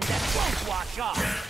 that won't wash off.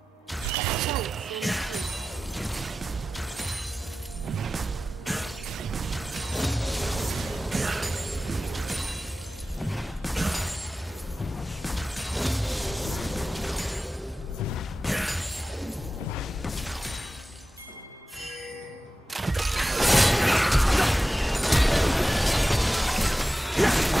Fire!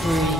spree.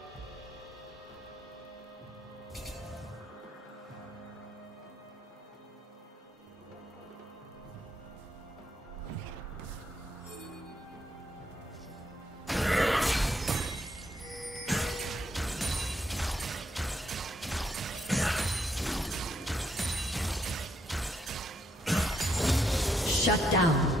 Shut down.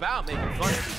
about making fun of you.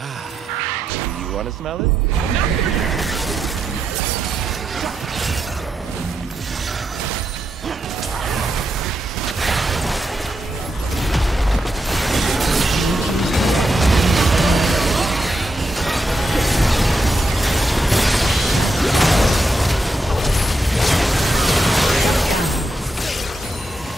Ah, you want to smell it?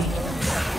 あ!